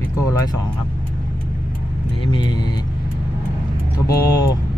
วิโก้ร้อยสองครับ นี้มีโทโบ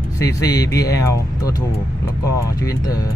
44 BL ตัวถูก แล้วก็จูอินเตอร์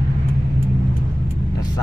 ดัสไซ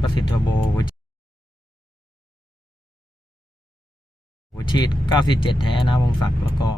ประสิทธิ์เทอร์โบหัวฉีดหัวฉีด97 แท้นะวงศักดิ์แล้วก็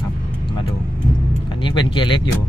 ครับ มาดู อันนี้เป็นเกียร์เล็กอยู่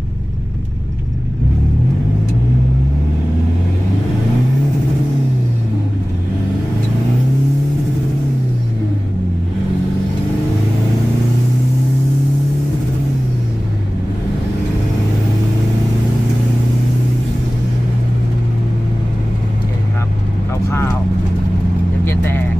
โอเคครับคร่าวๆเดี๋ยวเกียร์แตก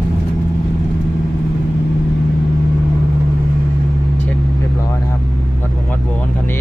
เช็คเรี